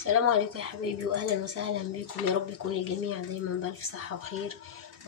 السلام عليكم يا حبايبي واهلا وسهلا بكم. يا رب يكون الجميع دايما بألف صحة وخير.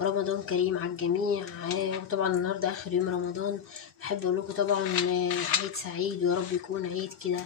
ورمضان كريم على الجميع. آه، وطبعا النهارده آخر يوم رمضان. بحب أقول لكم طبعا آه، عيد سعيد ويا رب يكون عيد كده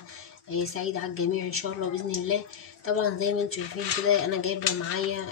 آه، سعيد على الجميع إن شاء الله بإذن الله. طبعا زي ما أنتم شايفين كده أنا جايبة معايا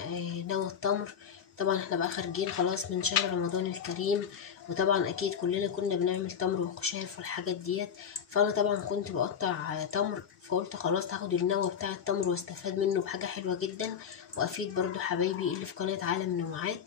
نوى التمر طبعا إحنا بقى خارجين خلاص من شهر رمضان الكريم وطبعا أكيد كلنا كنا بنعمل تمر وخشاف والحاجات ديت. فأنا طبعا كنت بقطع تمر فقلت خلاص هاخد النوى بتاع التمر واستفاد منه بحاجة حلوة جدا وأفيد برضو حبايبي اللي في قناة عالم نوعات.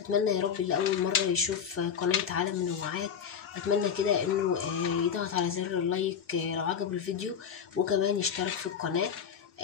أتمنى يا رب اللي أول مرة يشوف قناة عالم نوعات. أتمنى كده إنه آه، يضغط على زر اللايك آه، لو عجبه الفيديو وكمان يشترك في القناة.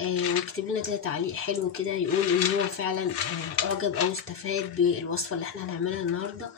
ويكتب لنا كده تعليق حلو كده يقول إن هو فعلا آه، أعجب أو استفاد بالوصفة اللي إحنا هنعملها النهارده.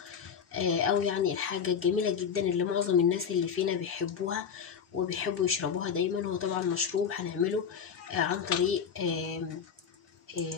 آه، أو يعني الحاجة الجميلة جدا اللي معظم الناس اللي فينا بيحبوها وبيحبوا يشربوها دايما. هو طبعا مشروب هنعمله آه، عن طريق آه،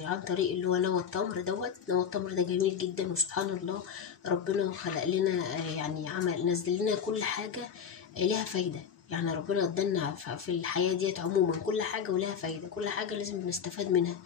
عن طريق اللي هو نوى التمر دوت. نوى التمر ده جميل جدا وسبحان الله ربنا خلق لنا آه، يعني عمل نزل لنا كل حاجة آه، ليها فايدة. يعني ربنا ادالنا ف- في الحياة ديت عموما كل حاجة ولها فايدة كل حاجة لازم نستفاد منها.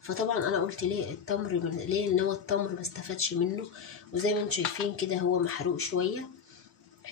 فطبعا أنا قلت ليه التمر من ليه نوى التمر ما استفادش منه؟ وزي ما أنتم شايفين كده هو محروق شوية.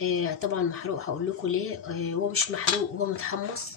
آه، طبعا محروق هقول لكم ليه. آه، هو مش محروق هو متحمص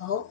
أهو.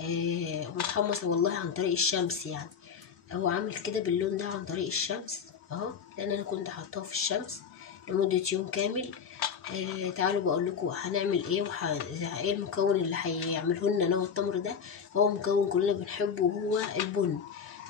آه، متحمص والله عن طريق الشمس يعني. هو عامل كده باللون ده عن طريق الشمس أهو لأن أنا كنت حاطاه في الشمس لمدة يوم كامل. آه تعالوا بقول لكم هنعمل إيه وح... إيه المكون اللي هيعمله لنا نوى التمر ده؟ هو مكون كلنا بنحبه وهو البن.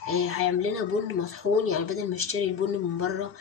آه هيعمل لنا بن مطحون يعني بدل ما اشتري البن من بره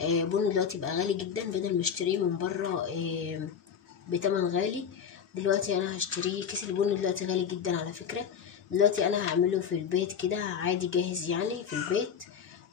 آه بن دلوقتي بقى غالي جدا بدل ما اشتريه من بره آه بتمن غالي. دلوقتي أنا هشتريه كيس البن دلوقتي غالي جدا على فكرة. دلوقتي أنا هعمله في البيت كده عادي جاهز يعني في البيت.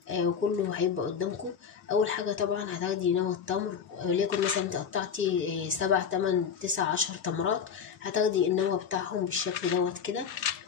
آه وكله هيبقى قدامكم. أول حاجة طبعا هتاخدي نوى التمر وليكن مثلا أنت قطعتي آه، سبع تمن تسع عشر تمرات هتاخدي النوى بتاعهم بالشكل دوت كده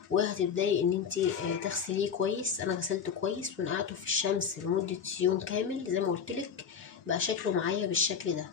وهتبدأي إن أنت تغسليه كويس. أنا غسلته كويس ونقعته في الشمس لمدة يوم كامل زي ما قلتلك بقى شكله معايا بالشكل ده.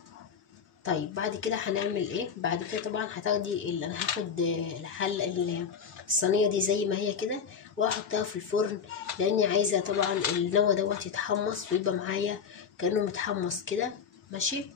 طيب بعد كده هنعمل إيه؟ بعد كده طبعا هتاخدي اللي أنا هاخد آه، الحل ال- الصينية دي زي ما هي كده وأحطها في الفرن لأني عايزة طبعا النوى دوت يتحمص ويبقى معايا كأنه متحمص كده. ماشي؟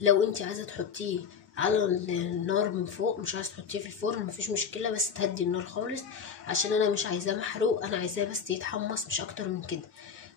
لو انت عايزة تحطيه على النار من فوق مش عايزة تحطيه في الفرن مفيش مشكلة بس تهدي النار خالص عشان أنا مش عايزاه محروق أنا عايزاه بس يتحمص مش أكتر من كده.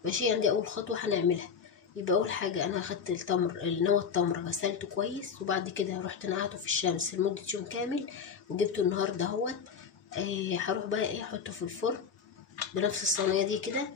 ماشي؟ يعني دي أول خطوة هنعملها. يبقى أول حاجة أنا أخدت التمر نوى التمر غسلته كويس وبعد كده رحت نقعته في الشمس لمدة يوم كامل وجبته النهارده أهوت. آه هروح بقى إيه أحطه في الفرن بنفس الصينية دي كده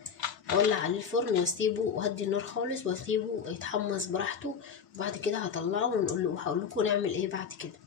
أولع عليه الفرن وأسيبه وهدي النار خالص وأسيبه يتحمص براحته وبعد كده هطلعه ونقول له وهقول لكم نعمل إيه بعد كده.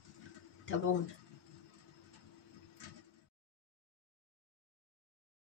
تابعونا.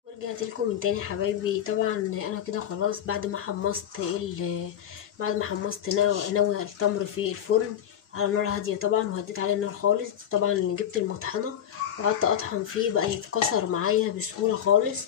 ورجعت لكم من تاني حبايبي. طبعا أنا كده خلاص بعد ما حمصت ال بعد ما حمصت نوى التمر في الفرن على نار هادية. طبعا وهديت عليه النار خالص. طبعا جبت المطحنة وقعدت أطحن فيه بقى يتكسر معايا بسهولة خالص.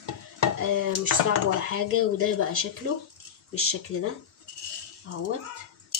آه مش صعب ولا حاجة وده بقى شكله بالشكل ده. أهوت.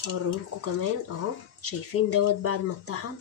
هوريهولكوا كمان. أهو. شايفين دوت بعد ما اتطحن.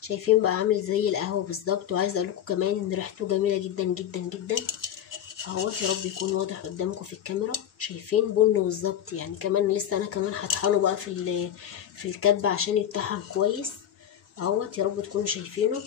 شايفين بقى عامل زي القهوة بالظبط. وعايزة أقولكوا كمان إن ريحته جميلة جدا جدا جدا. اهوت يا رب يكون واضح قدامكم في الكاميرا. شايفين بنه بالظبط يعني كمان لسه أنا كمان هطحنه بقى في في الكبة عشان يتطحن كويس. أهوت يا رب تكونوا شايفينه.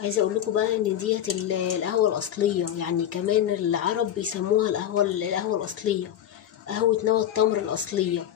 عايزه أقول لكم بقى إن ديت ال- القهوة الأصلية يعني كمان العرب بيسموها القهوة القهوة الأصلية. قهوة نوى التمر الأصلية.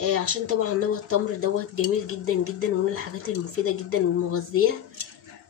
آه عشان طبعا نوى التمر دوت جميل جدا جدا ومن الحاجات المفيدة جدا والمغذية.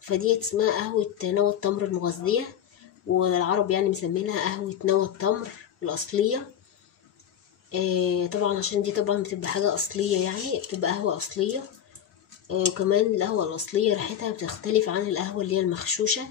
فديت اسمها قهوة نوى التمر المغذية. والعرب يعني مسمينها قهوة نوى التمر الأصلية. آه طبعا عشان دي طبعا بتبقى حاجة أصلية يعني بتبقى قهوة أصلية. آه، وكمان القهوة الأصلية ريحتها بتختلف عن القهوة اللي هي المخشوشة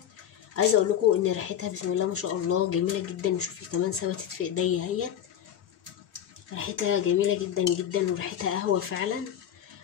عايزة أقول لكم إن ريحتها بسم الله ما شاء الله جميلة جدا. وشوفي كمان ثبتت في إيديا اهيت ريحتها جميلة جدا جدا وريحتها قهوة فعلا.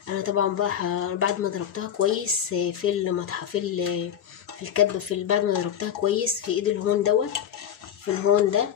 أنا طبعا بقى بعد ما ضربتها كويس في المطح في في الكبة في بعد ما ضربتها كويس في إيد الهون دوت في الهون ده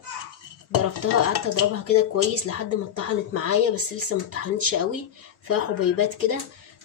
ضربتها قعدت أضربها كده كويس لحد ما اتطحنت معايا بس لسه ما اتطحنتش قوي فيها حبيبات كده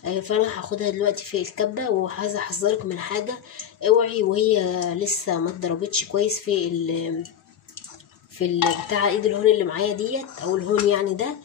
آه، فأنا هاخدها دلوقتي في الكبة وعايزه احذرك من حاجة اوعي وهي لسه ما اتضربتش كويس في في بتاع إيد الهون اللي معايا ديت أو الهون يعني ده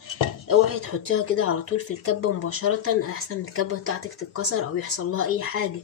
اوعي تحطيها كده على طول في الكبة مباشرة أحسن الكبة بتاعتك تتكسر أو يحصل لها أي حاجة.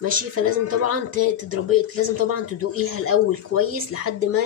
ماشي؟ فلازم طبعا تضربي لازم طبعا تدوقيها الأول كويس لحد ما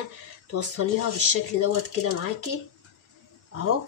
توصليها بالشكل دوت كده معاكي. أهو.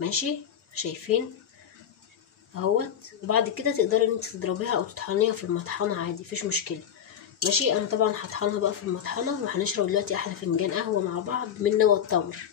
ماشي؟ شايفين؟ أهوت. وبعد كده تقدري إن أنت تضربيها أو تطحنيها في المطحنة عادي مفيش مشكلة. ماشي أنا طبعا هطحنها بقى في المطحنة وهنشرب دلوقتي أحلى فنجان قهوة مع بعض من نوى التمر.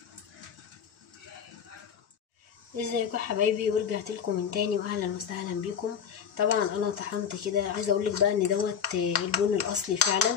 إزيكم حبايبي؟ ورجعت لكم من تاني واهلا وسهلا بيكم. طبعا أنا طحنت كده عايزه أقول لك بقى إن دوت البن الأصلي فعلا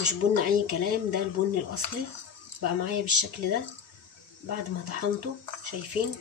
مش بن أي كلام ده البن الأصلي. بقى معايا بالشكل ده بعد ما طحنته شايفين؟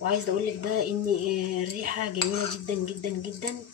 وعايزه أقول لك بقى إن الريحة جميلة جدا جدا جدا.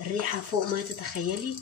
الريحة فوق ما تتخيلي.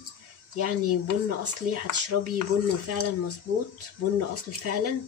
يعني بن أصلي هتشربي بن فعلا مظبوط بن أصلي فعلا.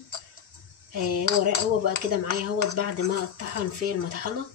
آه هو هو بقى كده معايا اهوت بعد ما اتطحن في المطحنة.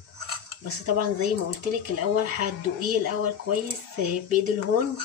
بس طبعا زي ما قلت لك الأول هتدوقيه الأول كويس آه، بايد الهون.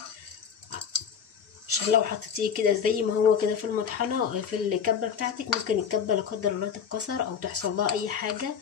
عشان لو حطيتيه كده زي ما هو كده في المطحنة آه، في الكبة بتاعتك ممكن الكبة لا قدر الله تتكسر أو تحصل لها أي حاجة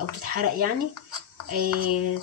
أو تتحرق يعني. آه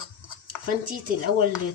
فانتي الأول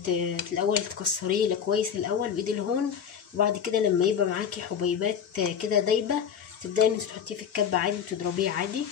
الأول تكسريه كويس الأول بإيد الهون وبعد كده لما يبقى معاكي حبيبات كده دايبة تبدأي ان انت تحطيه في الكبه عادي وتضربيه عادي.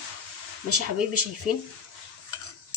ماشي حبايبي؟ شايفين؟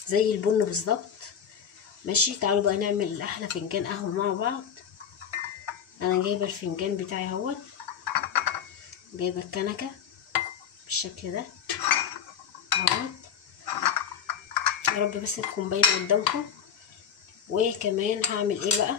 زي البن بالظبط. ماشي؟ تعالوا بقى نعمل أحلى فنجان قهوة مع بعض. أنا جايبة الفنجان بتاعي أهوت. جايبة الكنكة بالشكل ده أهوت. يا رب بس تكون باينه قدامكم. وكمان هعمل إيه بقى؟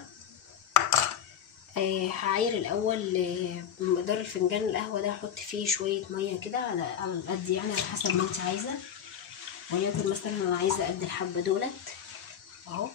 آه هعاير الأول آه، مقدار الفنجان القهوة ده هحط فيه شوية مية كده على على القد يعني على حسب ما انت عايزة. وليكن مثلا أنا عايزة قد الحبة دولت أهو.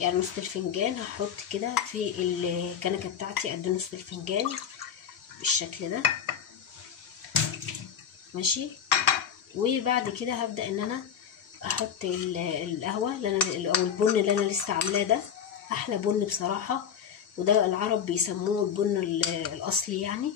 يعني نص الفنجان هحط كده في الكنكة بتاعتي قد نص الفنجان بالشكل ده. ماشي؟ وبعد كده هبدأ إن أنا أحط ال- القهوة اللي أنا أو البن اللي أنا لسه عاملاه ده أحلى بن بصراحة. وده العرب بيسموه البن ال- الأصلي يعني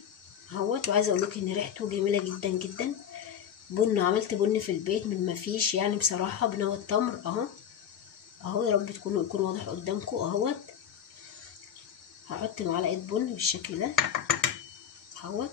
أهوت. وعايزة أقول لك إن ريحته جميلة جدا جدا. بن عملت بن في البيت من ما فيش يعني بصراحة. بنوى التمر أهو. أهو يا رب تكونوا يكون واضح قدامكم أهوت. هحط معلقة بن بالشكل ده أهوت.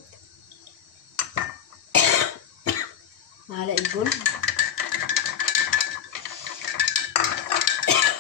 معلقة بن.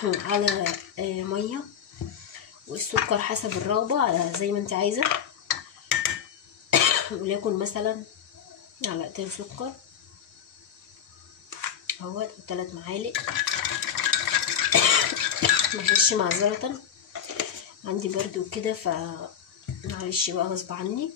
على آه، مية والسكر حسب الرغبة على زي ما انت عايزة. وليكن مثلا معلقتين سكر. اهوت وثلاث معالق. معلش معذرة عندي برضو كده ف معلش بقى غصب عني.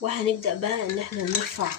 وهنبدأ بقى إن إحنا نرفع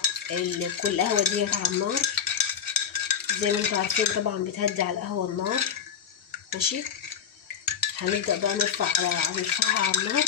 كل قهوة ديت على النار. زي ما أنتوا عارفين طبعا بتهدي على القهوة النار. ماشي؟ هنبدأ بقى نرفع على نرفعها على النار.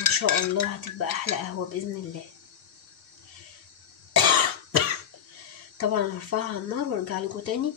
ان شاء الله هتبقى أحلى قهوة بإذن الله. طبعا هرفعها على النار وأرجع لكم تاني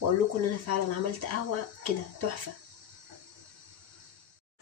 وأقول لكم إن أنا فعلا عملت قهوة كده تحفة.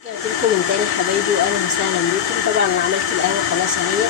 رجعت لكم من تاني حبايبي واهلا وسهلا بيكم. طبعا أنا عملت القهوة خلاص اهي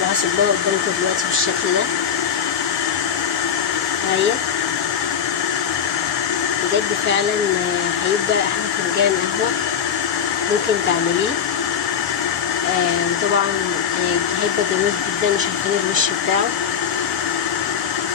وهصبها قدامكم دلوقتي بالشكل ده. اهي بجد فعلا آه، هيبقى أحلى فنجان قهوة ممكن تعمليه. آه، طبعا آه، هيبقى جميل جدا شايفين الوش بتاعه.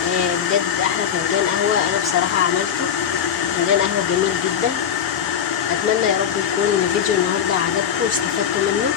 آه، بجد أحلى فنجان قهوة أنا بصراحة عملته. فنجان قهوة جميل جدا. أتمنى يا رب يكون الفيديو النهارده عجبكم واستفدتوا منه.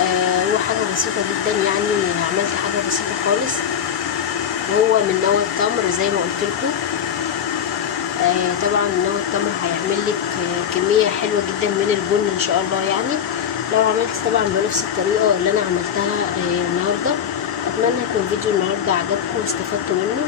آه، هو حاجة بسيطة جدا يعني عملت حاجة بسيطة خالص. وهو من نوع التمر زي ما قلت لكم. آه، طبعا نوع التمر هيعمل لك آه، كمية حلوة جدا من البن إن شاء الله يعني. لو عملت طبعا بنفس الطريقة اللي أنا عملتها آه، النهارده أتمنى يكون فيديو النهارده عجبكم واستفدتوا منه.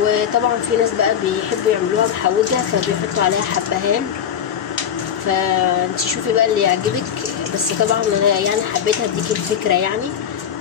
وطبعا في ناس بقى بيحبوا يعملوها محوجه فبيحطوا عليها حبهان. فأنت شوفي بقى اللي يعجبك. بس طبعا أنا يعني حبيت اديك الفكرة يعني.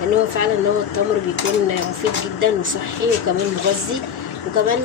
لأن هو فعلا نوى التمر بيكون مفيد جدا وصحي وكمان مغذي. وكمان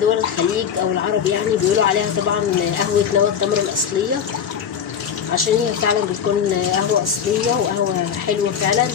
دول الخليج أو العرب يعني بيقولوا عليها طبعا قهوة نوى التمر الأصلية عشان هي فعلا بتكون قهوة أصلية وقهوة حلوة فعلا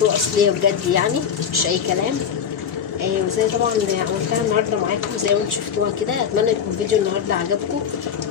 واصلية بجد يعني مش أي كلام. آه وزي طبعا عملتها النهارده معاكم زي ما أنتم شفتوها كده. أتمنى يكون فيديو النهارده عجبكم.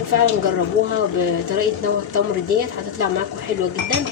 وفعلا جربوها بطريقة نوى التمر ديت هتطلع معاكم حلوة جدا.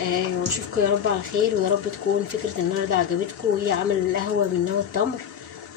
آه وأشوفكم يا رب على خير ويا رب تكون فكرة النهارده عجبتكم وهي عمل القهوة من نوى التمر.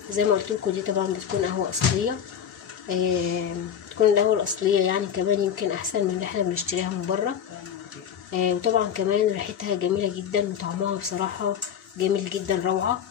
زي ما قلت لكم دي طبعا بتكون قهوة أصلية. آه تكون القهوة الأصلية يعني كمان يمكن أحسن من اللي إحنا بنشتريها من بره. آه وطبعا كمان ريحتها جميلة جدا وطعمها بصراحة جميل جدا روعة.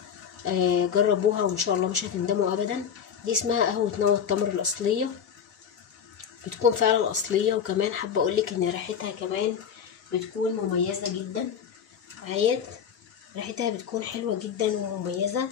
آه جربوها وإن شاء الله مش هتندموا ابدا. دي اسمها قهوة نوى التمر الأصلية. بتكون فعلا أصلية وكمان حابة أقولك إن ريحتها كمان بتكون مميزة جدا. اهيت ريحتها بتكون حلوة جدا ومميزة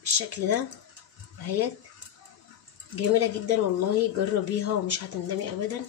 بالشكل ده. اهيت جميلة جدا والله جربيها ومش هتندمي ابدا.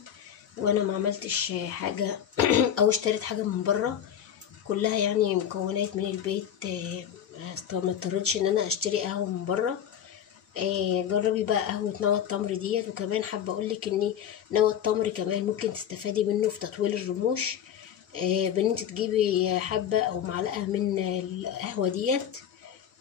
وأنا ما عملتش حاجة أو اشتريت حاجة من بره. كلها يعني مكونات من البيت. آه ما اضطريتش إن أنا أشتري قهوة من بره. آه جربي بقى قهوة نوى التمر ديت. وكمان حابة أقولك إن نوى التمر كمان ممكن تستفادي منه في تطويل الرموش. بإن انت تجيبي حبة أو معلقة من القهوة ديت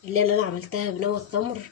اللي أنا عملتها بنوى التمر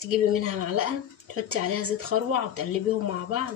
تجيبي منها معلقة تحطي عليها زيت خروع وتقلبيهم مع بعض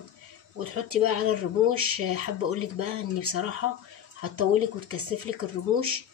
وتحطي بقى على الرموش. حابة أقولك بقى إن بصراحة هتطولك وتكثفلك الرموش.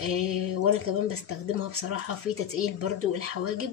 آه وأنا كمان بستخدمها بصراحة في تتقيل برضو الحواجب.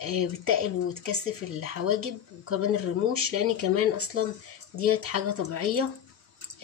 آه بتقل وتكثف الحواجب وكمان الرموش لأن كمان أصلا ديت حاجة طبيعية. آه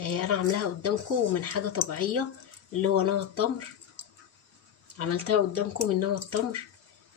أنا عاملاها قدامكم من حاجة طبيعية اللي هو نوى التمر. عملتها قدامكم من نوى التمر.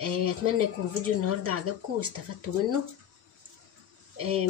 أتمنى يكون فيديو النهارده عجبكم واستفدتوا منه.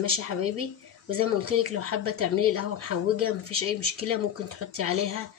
ماشي يا حبايبي. وزي ما قلت لك لو حابة تعملي القهوة محوجة مفيش أي مشكلة ممكن تحطي عليها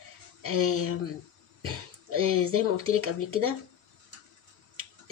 زي ما قلت لك قبل كده.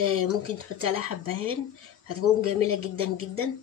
ممكن تحطي عليها حبهان. هتكون جميلة جدا جدا.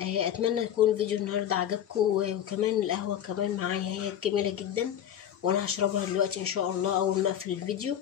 أتمنى يكون فيديو النهارده عجبكم وكمان القهوة كمان معايا هي جميلة جدا وأنا هشربها دلوقتي إن شاء الله أول ما أقفل الفيديو.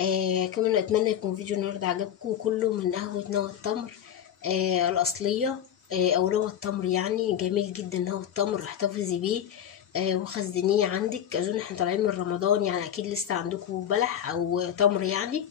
آه كمان أتمنى يكون فيديو النهارده عجبكم كله من قهوة نوى التمر آه الأصلية آه أو نوى التمر يعني جميل جدا نوى التمر احتفظي بيه آه وخزنيه عندك. أظن إحنا طالعين من رمضان يعني أكيد لسه عندكم بلح أو تمر يعني.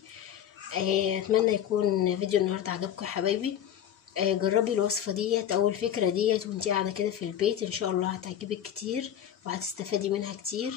آه أتمنى يكون فيديو النهارده عجبكم يا حبايبي. آه جربي الوصفة ديت أو الفكرة ديت وانتي قاعدة كده في البيت إن شاء الله هتعجبك كتير وهتستفادي منها كتير.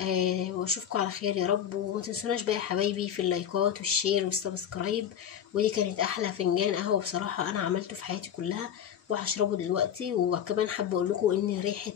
آه وأشوفكم على خير يا رب وما تنسوناش بقى يا حبايبي في اللايكات والشير والسبسكرايب ودي كانت أحلى فنجان قهوة بصراحة أنا عملته في حياتي كلها وهشربه دلوقتي. وكمان حابة أقول لكم إن ريحة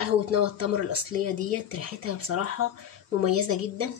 قهوة نوى التمر الأصلية ديت ريحتها بصراحة مميزة جدا.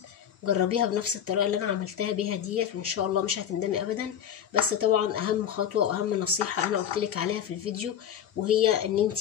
جربيها بنفس الطريقة اللي أنا عملتها بيها ديت وإن شاء الله مش هتندمي ابدا. بس طبعا أهم خطوة وأهم نصيحة أنا قلت لك عليها في الفيديو وهي إن انت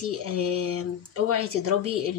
أوعي تضربي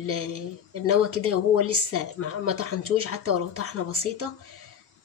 النوى كده وهو لسه ما طحنتوش حتى ولو طحنة بسيطة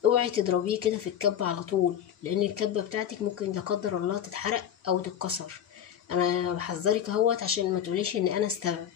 أوعي تضربيه كده في الكبه على طول لأن الكبة بتاعتك ممكن لا قدر الله تتحرق أو تتكسر. أنا بحذرك أهوت عشان ما تقوليش ان أنا استوعب.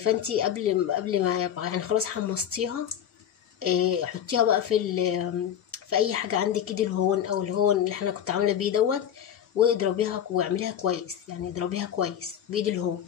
فأنتي قبل قبل ما يعني خلاص حمصتيها حطيها بقى في في أي حاجة عندك كده الهون أو الهون اللي إحنا كنت عاملة بيه دوت واضربيها واعمليها كويس يعني اضربيها كويس بإيد الهون.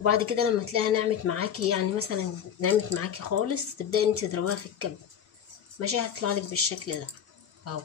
وبعد كده لما تلاقيها نعمت معاكي يعني مثلا نعمت معاكي خالص تبدأي أنت تضربيها في الكب ماشي هتطلع لك بالشكل ده أهو.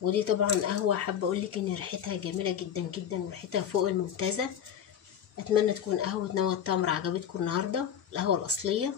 ودي طبعا قهوة حابة أقول لك إن ريحتها جميلة جدا جدا وريحتها فوق الممتازة. أتمنى تكون قهوة نوى التمر عجبتكم النهارده القهوة الأصلية.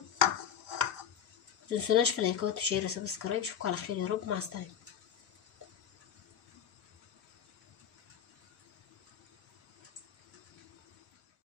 متنسوناش في like ات و share و subscribe اشوفكم على خير يا رب مع السلامة.